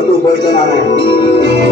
होतो बैठण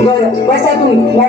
बरं बसा तुम्ही या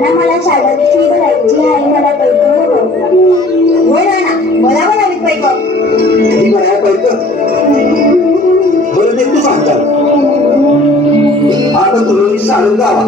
नाना मला शाळेत फी भरायची आहे मला पैसे हो. होय ना मला पण आली पैक बरं ते तू सांगता. आता तुम्ही शाळेत गावा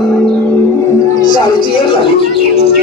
शाळेची येड झाली.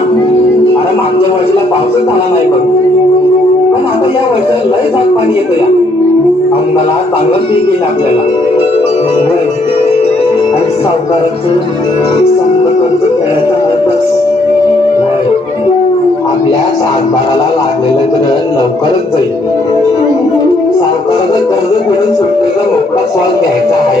श्वास घ्यायचा आहे.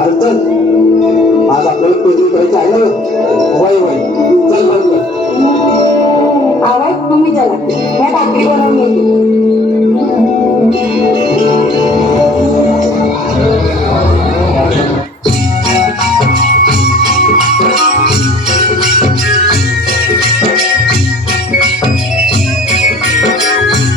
अर्थ आज आपल्याला तुझी करायची आहे वय वय. चल लवकर आवाज तुम्ही चला या भाकरी बनवून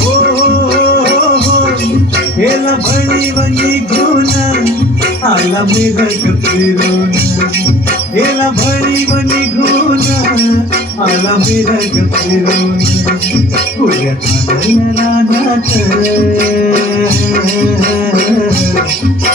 हो हेला बणी बणी गुण आला मिरग फिरून हेला बणी बणी गुण आला मिरग फिरून पुऱ्या खालला नाच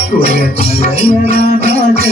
पुऱ्या खालला नाच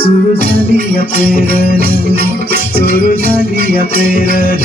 सुरू झाली या पेरण सुरू झाली या प्रेरण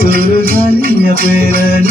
सुरू झाली या पेरण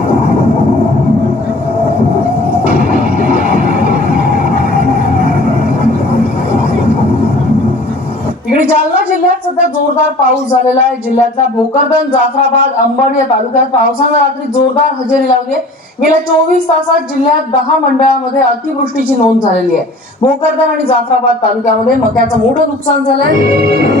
पाऊस झालेला आहे. जिल्ह्यातला भोकरदन जाफराबाद अंबड या तालुक्यात पावसानं रात्री जोरदार हजेरी लावली आहे. गेल्या चोवीस तासात जिल्ह्यात दहा मंडळामध्ये अतिवृष्टीची नोंद झालेली आहे. भोकरदन आणि जाफराबाद तालुक्यामध्ये मक्याचं मोठं नुकसान झालंय.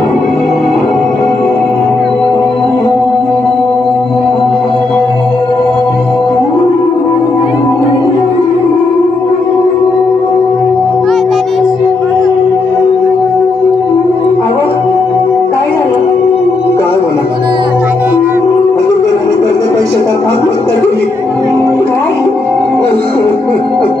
Uh, uh, uh.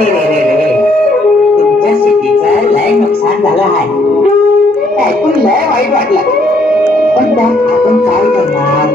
रे तुमच्या शेतीचं लय नुकसान झालं आहे ऐकून लय वाईट वाटलं पण त्यात आपण काय करणार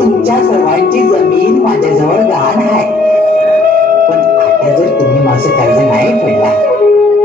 तुमच्या सर्वांची जमीन माझ्याजवळ गहाण आहे. पण आता जर तुम्ही माझं कर्ज नाही फेडला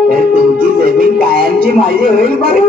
तर तुमची जमीन कायमची माझी होईल बरं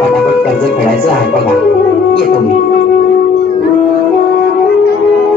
पटापट कर्ज फेडायचं आहे बघा. येतो मी.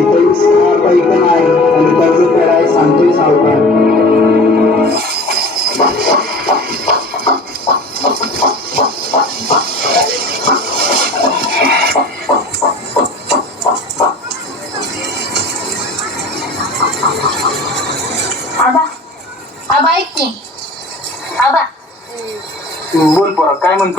इथं इसका पैक नाही आणि कर्ज फेडायला सांगतोय सावकार.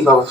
हा बाबा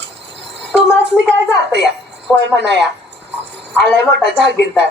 तुम्हाला मी काय जात या? होय म्हणा या. आलाय मोठा जहागीरदार.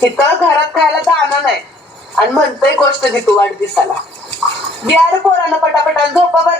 तिथं घरात खायला दाना नाही. आणि म्हणतोय गोष्ट दे तू वाढदिवसाला. बिहार पोरानं पटापटा झोपा बर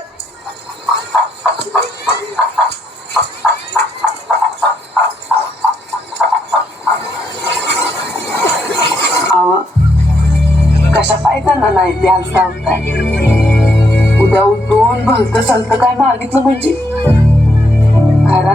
कशा पायताना नाही ते आज काय उद्या उठून भलत सलत काय मागितलं म्हणजे?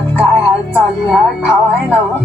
घरात काय हाल चालू आहे? ठाव आहे ना हो.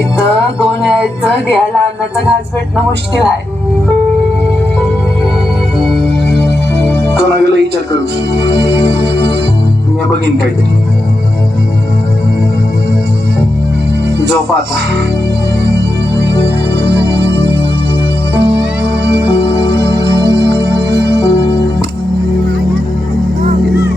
इथं दोन यायचं घ्यायला अन्नाचा घास भेटणं मुश्किल आहे. कोणाला विचार करू? मी बघीन काय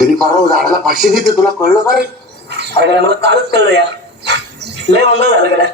त्यांनी परवा झाडाला फाशी देते तुला कळलं का रे? अरे मला कालच कळलं या. लय मंगळ झालं गड्या.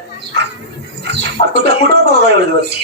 आता तू त्या कुठं होता एवढे दिवस?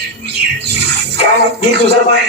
काय मी तुझा पाय.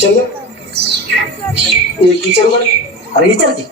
चल विचारू का अरे विचार की.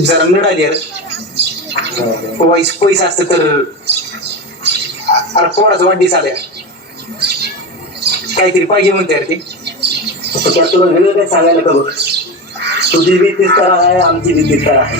जरा नड आली अरे. पैस पैसा असतं तर अरे पोराचं वाढदिवस आल्या. काहीतरी पाहिजे म्हणते अरे ते. तर त्यात तुला वेगळं काही सांगायला का बघ तुझी बी तीच करा आहे आमची बी तीच करा आहे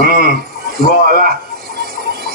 हम्म बोला.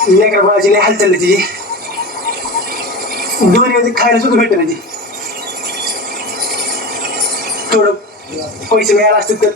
लेकर बाळाची लय हाल चालली तिची. दोन वेळेस खायला सुद्धा भेटत नाही थोडं पैसे मिळाला असते तर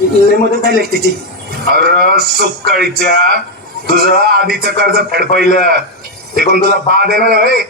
लय मदत झाली असती तिची. अरे सुकाळीच्या तुझं आधीचं कर्ज फेड पहिलं. ते कोण तुझा बा देणार होय?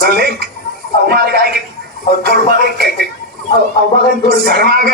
चल लेख अहो मला काय की? थोडं बघा की काय ते. अहो अहो, बघा की थोडं. सर माग.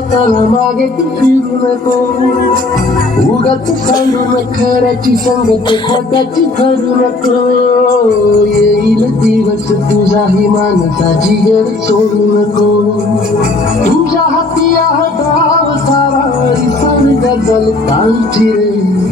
जाणारा मागे फिरू नको उगाच न खऱ्याची संगत खोट्याची खरू नको येईल दिवस तुझाही माणसाची जिगर सोडू नको तुझ्या हाती आहे डाव सारा सर्ग जल रे.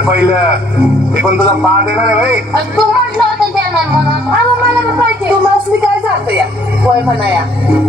पहिलं ते कोण तुझा बा देणार आहे? आणि तू म्हटलं होतं देणार म्हणून. अहो मला बी पाहिजे. तुम्हाला मी काय जात या? होय म्हणा या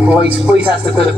पैसे पैसे असतं तर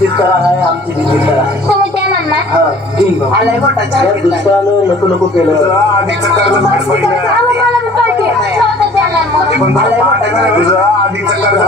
तीच करा आहे आमची तीच करा तुम्ही देणार ना? हा ठीक आहे. आलाय मोठा या जहागीरदार दुसऱ्यानं नको नको तुझं केलं आधीचं कर्ज फेड पहिलं अहो मला बी पाहिजे. म्हटलं होतं देणार ते म्हणून. कोण तुझा बा देणार आहे? तुझं आधीचं कर्ज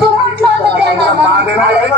तू म्हटलं होतं देणार आहे?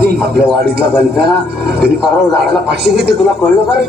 ना आपल्या वाडीतला गणप्या ना त्यांनी परवा झाडाला फाशी देते तुला कळलं का रे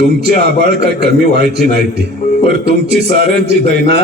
तुमची आबाळ काय कमी व्हायची नाही ती पण तुमची साऱ्यांची दैना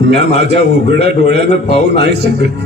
म्या माझ्या उघड्या डोळ्यानं पाहू नाही शकत.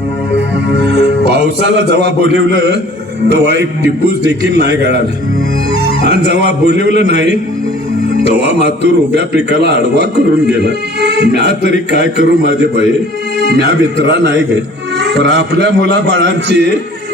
पावसाला जेव्हा बोलवलं तेव्हा एक टिपूस देखील नाही गळाला. आणि जेव्हा बोलवलं नाही तेव्हा मातूर उभ्या पिकाला आडवा करून गेला. म्या तरी काय करू माझे बाई म्या मित्रा नाही गे पण आपल्या मुलाबाळांची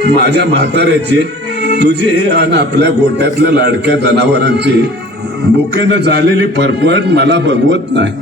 माझ्या म्हाताऱ्याची तुझी आणि आपल्या गोट्यातल्या लाडक्या जनावरांची बुकेनं झालेली परपट मला बघवत नाही.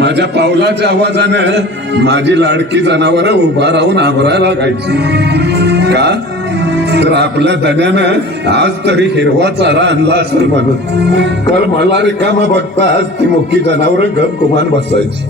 माझ्या पावलाच्या आवाजानं माझी लाडकी जनावर उभा राहून आभरायला लागायची. का? तर आपल्या धन्यानं आज तरी हिरवा चारा आणला असेल म्हणून. पण मला रिकामा बघता आज ती मुख्य जनावर गप कुमान बसायची.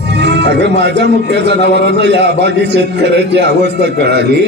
अगं माझ्या मुख्य जनावरांना या अभागी शेतकऱ्याची अवस्था कळाली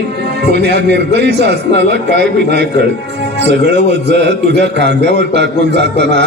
पण या निर्दयी शासनाला काय बी नाही कळत. सगळं वज तुझ्या खांद्यावर टाकून जाताना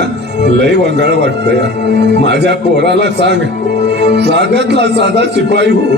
लय वंगाळ वाटत या माझ्या पोराला सांग साध्यातला साधा शिपाई हो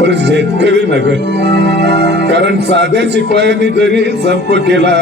पण शेतकरी नगर. कारण साध्या शिपायांनी जरी संप केला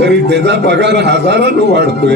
तरी त्याचा पगार हजारानं वाढतोय.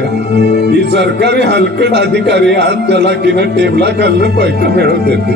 ही सरकारी हलकट अधिकारी आज त्याला किंवा टेबला खाल्लं पैसे मिळवत येते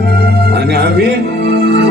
आणि आम्ही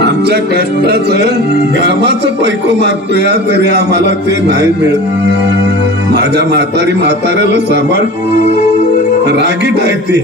आमच्या कष्टाचं घामाचं पैको मागतोय तरी आम्हाला ते नाही मिळत. माझ्या म्हातारी म्हाताऱ्याला सांभाळ. रागीट आहे ती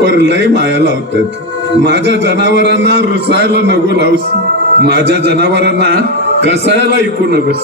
पर लय माया लावतात. माझ्या जनावरांना रुसायला नको लावस. माझ्या जनावरांना कसायला ऐकू नकोस.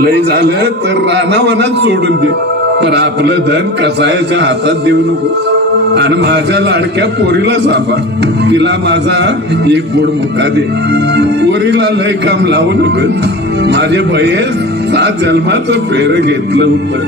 लय झालं तर रानावनात सोडून दे. पण आपलं धन कसायाच्या हातात देऊ नकोस. आणि माझ्या लाडक्या पोरीला सांभाळ. तिला माझा एक गोड मुका दे. पोरीला लय काम लावू नकोस. माझे भयेस सात जन्माचं फेर घेतलं होतं.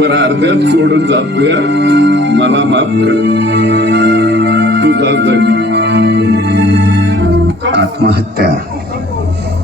पण अर्ध्यात सोडून जातोय. मला माफ कर. आत्महत्या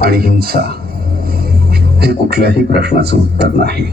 आणि हिंसा हे कुठल्याही प्रश्नाचं उत्तर नाही.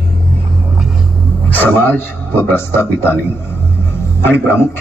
समाज व प्रस्थापितांनी आणि प्रामुख्याने